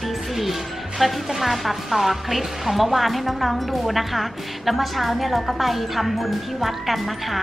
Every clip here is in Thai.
ตีสี่เพื่อที่จะมาตัดต่อคลิปของเมื่อวานให้น้องๆดูนะคะ แล้วเมื่อเช้าเนี่ยเราก็ไปทำบุญที่วัดกันนะคะ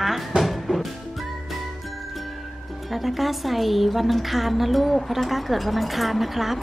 แล้วตาก้าใส่วันอังคารนะลูกเพราะตาก้าเกิดวันอังคารนะครับ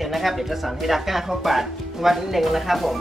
เดี๋ยวนะครับ เดี๋ยวจะสอนให้ดาก้าเข้ากวาดวัดนิดนึงนะครับผม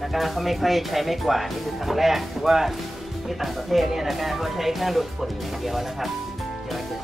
ดาก้าเขาไม่ค่อยใช้ไม้กวาดนี่คือครั้งแรกเพราะว่าที่ต่างประเทศเนี่ยดาก้าเขาใช้เครื่องดูดฝุ่นอย่างเดียวนะครับเดี๋ยวจะ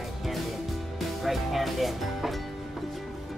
right hand in right hand in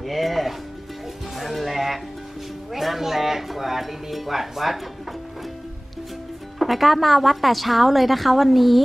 yeah นั่นแหละนั่นแหละกวาดดีๆกวาดวัดตาก้ามาวัดแต่เช้าเลยนะคะวันนี้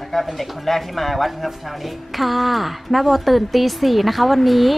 ดาก้าเป็นเด็กคนแรกที่มาวัดนะครับเช้านี้ ค่ะ แม่โบตื่นตีสี่นะคะวันนี้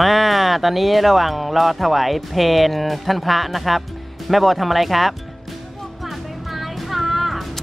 ว่าตอนนี้ระหว่างรอถวายเพลท่านพระนะครับ แม่โบทำอะไรครับกวาดใบไม้ค่ะ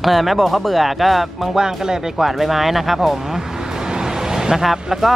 เออแม่โบเขาเบื่อก็ว่างๆก็เลยไปกวาดใบไม้นะครับ ผมนะครับ แล้วก็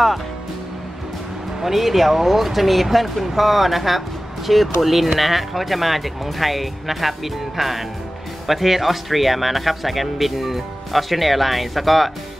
วันนี้เดี๋ยวจะมีเพื่อนคุณพ่อนะครับ ชื่อปุลินนะฮะเขาจะมาจากเมืองไทยนะครับ บินผ่านประเทศออสเตรียมานะครับสายการบิน Austrian Airlines แล้วก็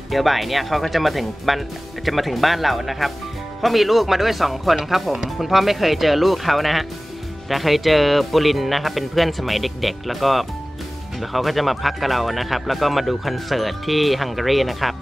เดี๋ยวบ่ายเนี่ยเขาก็จะมาถึงบ้านจะมาถึงบ้านเรานะครับ เขามีลูกมาด้วย 2 คนครับผม คุณพ่อไม่เคยเจอลูกเขานะฮะแต่เคยเจอปุลินนะครับเป็นเพื่อนสมัยเด็กๆ แล้วก็เดี๋ยวเขาก็จะมาพักกับเรานะครับ แล้วก็มาดูคอนเสิร์ตที่ฮังการีนะครับ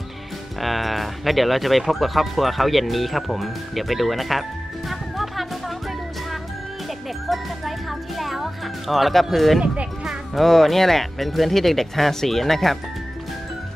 อ่าแล้วเดี๋ยวเราจะไปพบกับครอบครัวเขาเย็นนี้ครับผม เดี๋ยวไปดูนะครับพาคุณพ่อพาน้องๆไปดูช้างที่เด็กๆพ่นกันไว้คราวที่แล้วอะค่ะอ๋อแล้วก็พื้นเด็กๆค่ะโอ้เนี่ยแหละ เป็นพื้นที่เด็ก ๆ ทาสีนะครับ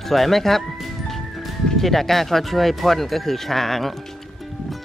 สวยไหมครับ ที่ดาก้าเขาช่วยพ่นก็คือช้าง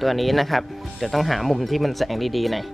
ตัวนี้นะครับ เดี๋ยวต้องหามุมที่มันแสงดีๆหน่อย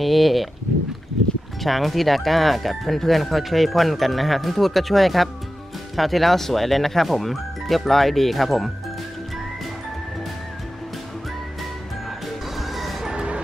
นี่ช้างที่ดาก้ากับเพื่อนๆเขาช่วยพ่นกันนะฮะท่านทูตก็ช่วยครับคราวที่แล้วสวยเลยนะครับผมเรียบร้อยดีครับผม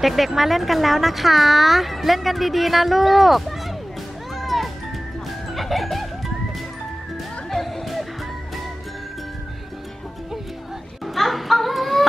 เด็กๆมาเล่นกันแล้วนะคะ เล่นกันดีๆนะลูก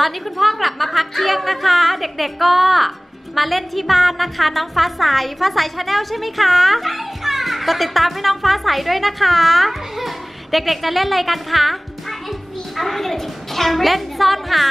ตอนนี้คุณพ่อกลับมาพักเที่ยงนะคะ เด็กๆก็มาเล่นที่บ้านนะคะ น้องฟ้าใสฟ้าใสชาแนลใช่ไหมคะใช่ค่ะกดติดตามให้น้องฟ้าใสด้วยนะคะ เด็กๆจะเล่นอะไรกันคะ I'm gonna take camera. เล่นซ่อนหา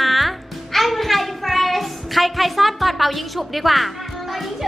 I'm gonna hide you first. ใครใครซ่อนก่อนเป่ายิงฉุบดีกว่า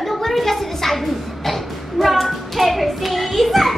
The winner gets to decide who. Rock, paper, scissors.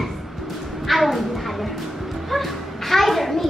I want to be the hider. Hider, me.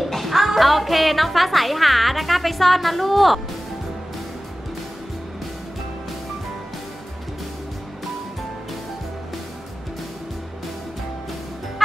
โอเค น้องฟ้าใสหาดาก้าไปซ่อนนะลูก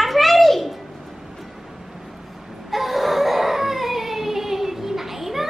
I'm ready. เอ้ยที่ไหนเนา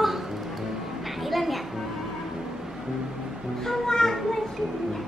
ะไหนล่ะเนี่ย ข้างล่างด้วยใช่ไหมเนี่ย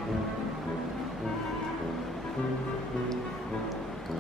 Hello?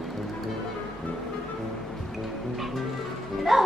Hello?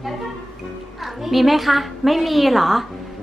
เดี๋ยวก่อนอ้าวมีไหมคะ ไม่มีเหรอ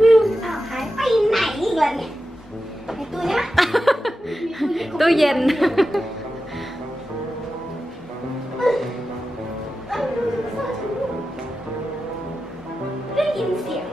อืมอ้าวหายไปไหนอีกล่ะเนี่ยไอตัวเนี้ยตู้เย็นเอ้าดูดูซ่อนฉันอยู่ได้ยินเสียง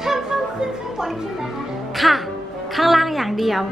ข้ามเข้าขึ้นข้างบนใช่ไหมคะ ค่ะ ข้างล่างอย่างเดียว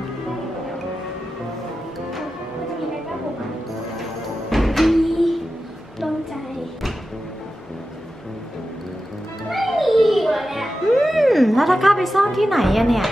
มแล้วดาก้าไปซ่อนที่ไหนอะเนี่ย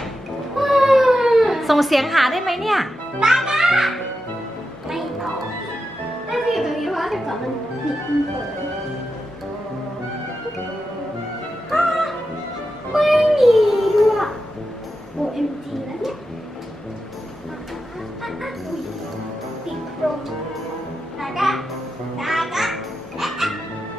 อืมส่งเสียงหาได้ไหมเนี่ยตาก้าไม่ตอบน่าจะอยู่ตรงนี้เพราะว่าแต่ก่อนมันปิดมันเปิด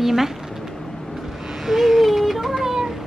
มีไหมไม่มีด้วย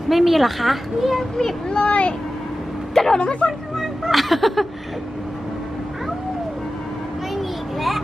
ไม่มีหรอคะ เนี่ยบิบเลยกระโดดลงมาซ่อนข้างล่างป่ะไม่มีแล้ว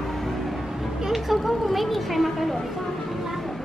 เขาก็คงไม่มีใครมากระโดดซ่อนข้างล่างหรอก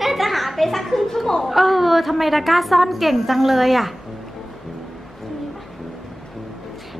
น่าจะหาไปสักครึ่งชั่วโมงเออทำไมดาก้าซ่อนเก่งจังเลยอะ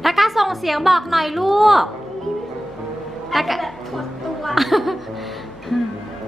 ดาก้าส่งเสียงบอกหน่อยลูกดาก้า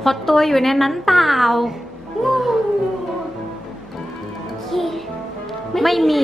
หดตัวอยู่ในนั้นเปล่าอู้โอเคไม่มี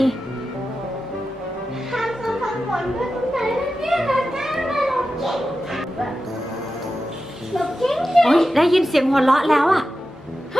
ทางสะพานฝนด้วยตรงไหนนะเนี่ยนะแก้มาหลบเก่งหลบเก่งเลโอ้ยยได้ยินเสียงหัวเราะแล้วอะ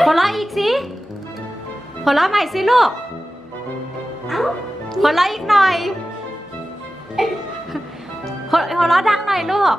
หัวเราะอีกสิ หัวเราะใหม่สิลูก เอ้าหัวเราะอีกหน่อยหัวหัวเราะดังหน่อยลูก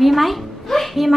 มีไหม มีไหม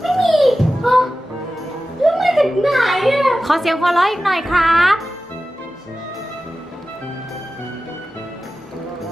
ไม่มีอ๋อแล้วมาจากไหนอะขอเสียงหัวเราะอีกหน่อยครับ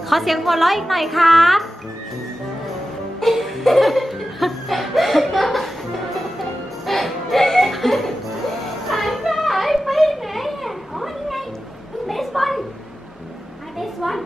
ขอเสียงหัวเราะอีกหน่อยครับ หายไปหายไปไหนอะอ๋อนี่ไงมันเบสบอลไอเบสบอล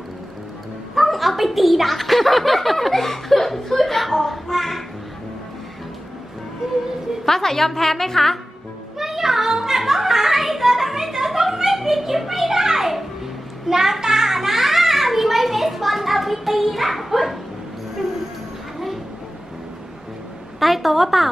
ต้องเอาไปตีดักคือจะออกมา ฟ้าใสยอมแพ้ไหมคะ ไม่ยอมอะต้องหาให้เจอถ้าไม่เจอต้องไม่ปิดคลิปไม่ได้ นาตานะ มีไม้เบสบอลเอาไปตีนะเฮ้ยอะไรใต้โต๊ะเปล่า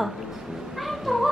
ใต้โต๊ะ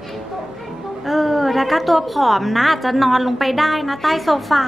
ใต้โต๊ะใต้โต๊ะเออ แล้วก็ตัวผอมนะอาจจะนอนลงไปได้นะ ใต้โซฟา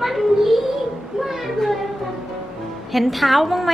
มันรีบมาก เลยค่ะเห็นเท้าบ้างไหม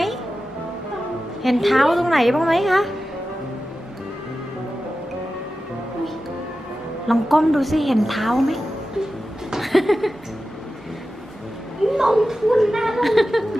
เห็นเท้าตรงไหนบ้างไหมคะ ลองก้มดูสิ เห็นเท้าไหมลงทุนนะลงทุน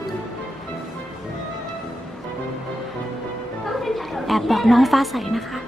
ต้องเป็นแถวๆแอบบอกน้องฟ้าใสนะคะ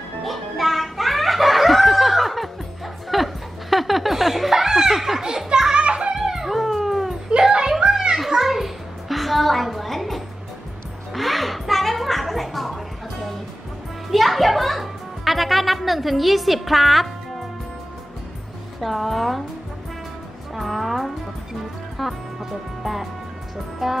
ห้าหกเจ็ดแปดสิบเก้า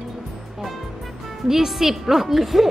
ยี่สิบแปดยี่สิบลูกยี่สิบ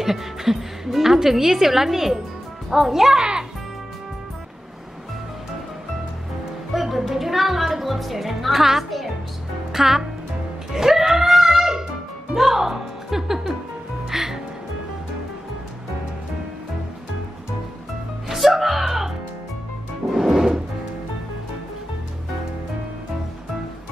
อะถึงยี่สิบแล้วนี่ โอ้ย Wait, but, but you're not allowed to go upstairs. I'm not ครับ upstairs. ค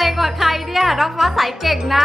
ใครตกใจกว่าใครเนี่ยน้องฟ้าใสเก่งนะ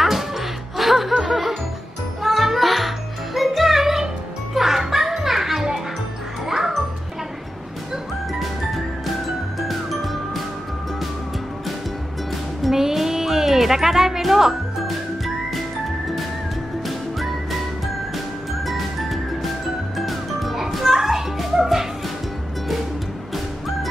ร้อนมากมันกลายเป็นขาตั้งนานเลยอะขาแล้วกันนะนี่ดาก้าได้ไหมลูก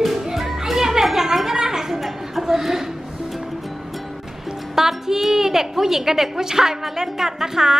Yes, right. Okay. ดูไอ้เนี่ยแบบอย่างนั้นก็ได้ค่ะคือแบบเอาตัวนี้ตอนที่เด็กผู้หญิงกับเด็กผู้ชายมาเล่นกันนะคะ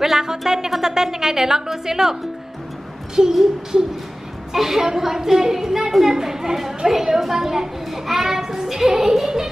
เวลาเขาเต้นเนี่ยเขาจะเต้นยังไงไหนลองดูซิลูกคิงคิงแอบพอเจอน่าจะแต่แต่ไม่รู้บ้างแหละแอบสนใจ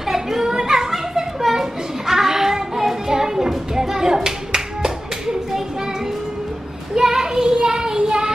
แต่ดูทำไม่สบายเอาเธอจะยังกันใจกันเย้เย้เย้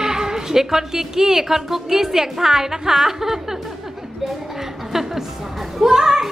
อีกคนกิกกี้อีกคนคุกกี้เสียงทายนะคะ ว้าย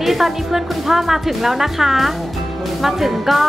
นี่ตอนนี้เพื่อนคุณพ่อมาถึงแล้วนะคะ มาถึงก็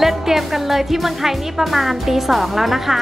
เล่นเกมกันเลยที่เมืองไทยนี่ประมาณตีสองแล้วนะคะ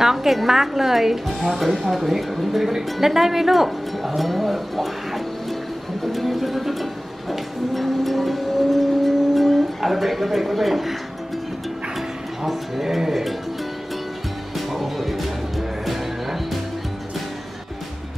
น้องเก่งมากเลยพาตัวนี้พาตัวนี้ตัวนี้ตัวนี้ตัวนี้เล่นได้ไหมลูกเออว้ายตัวนี้จุดจุดจุดจุดอะไรเบรกเบรกเบรกโอเคโอ้โหอย่างนั้นนะค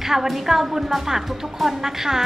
ค่ะ วันนี้ก็เอาบุญมาฝากทุกๆ คนนะคะ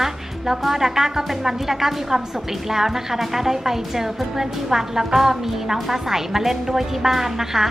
แล้วก็ดาก้าก็เป็นวันที่ดาก้ามีความสุขอีกแล้วนะคะดาก้าได้ไปเจอเพื่อนๆที่วัด แล้วก็มีน้องฟ้าใสมาเล่นด้วยที่บ้านนะคะ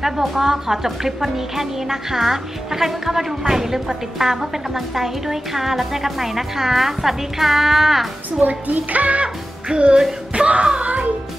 แม่โบก็ขอจบคลิปวันนี้แค่นี้นะคะ ถ้าใครเพิ่งเข้ามาดูใหม่อย่าลืมกดติดตามเพื่อเป็นกำลังใจให้ด้วยค่ะ แล้วเจอกันใหม่นะคะ สวัสดีค่ะ สวัสดีค่ะ Goodbye